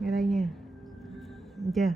Nghe đây nha. Được chưa?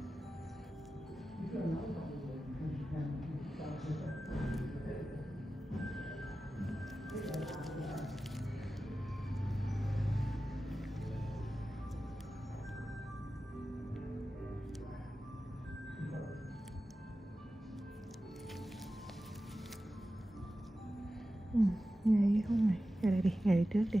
Ừ, ngày hôm này. Ngày này đi ngày đi trước đi.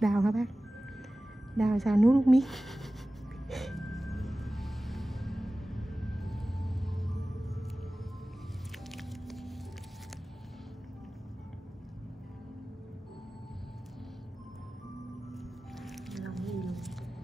Đào hả bác. Đào ra nút nước miếng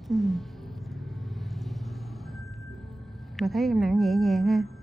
ừ. mà thấy em nặng nhẹ nhàng ha.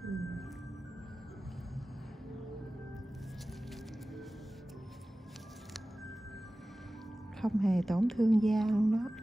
Tổn thương da luôn đó.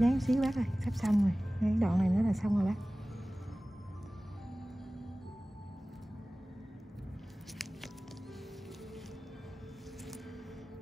Đáng xíu bác ơi, sắp xong rồi. Cái đoạn này nữa là xong rồi bác.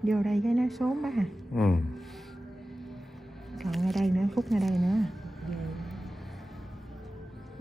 Vô đây cái nó xốn bác à. Ừ. Còn ngay đây nữa, khúc ngay đây nữa.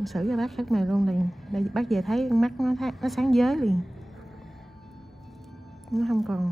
Xử cho bác rất này luôn liền. Đây bác về thấy mắt nó, thấy, nó sáng giới liền. Nó không còn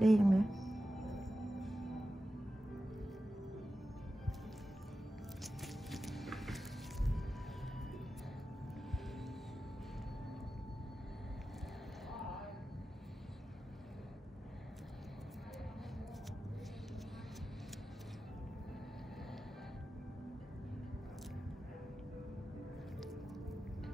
đen nữa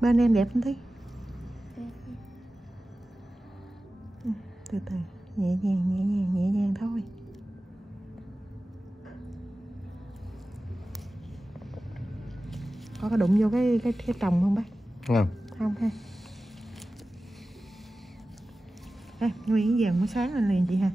bên em đẹp không thấy? Từ từ nhẹ nhàng nhẹ nhàng nhẹ nhàng thôi. Có có đụng vô cái cái cái trồng không bác? Không. Không ha. Đây nguyên vàng mới sáng lên liền chị ha.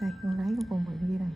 Đây con lấy con con bự gì đây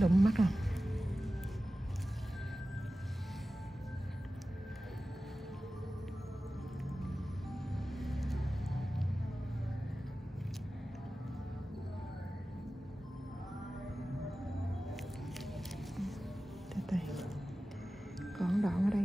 có đụng mắt không? Còn đoạn ở đây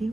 xíu.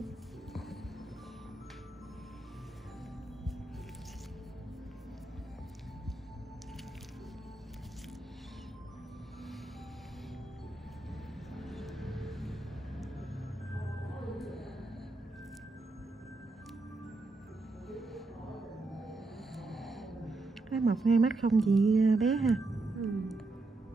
Cái mọc ngay mắt không chị à, bé ha.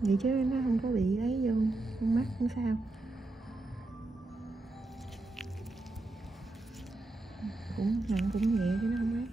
Vậy chứ nó không có bị ấy vô, con mắt không sao. Cũng, nặng cũng nhẹ chứ nó không ấy.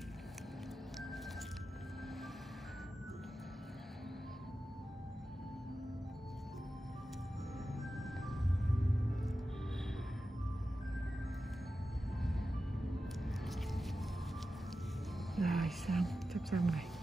Rồi, xong, sắp xong rồi.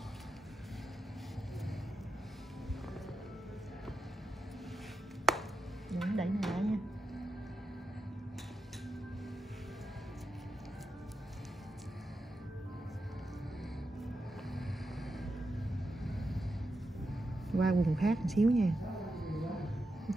Qua vùng khác một xíu nha.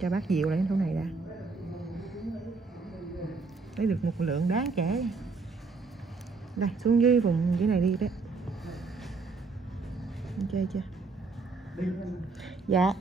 Cho bác dịu lại chỗ này đã. Lấy được một lượng đáng kể đây, xuống dưới vùng dưới này đi đấy chơi chưa? Dạ.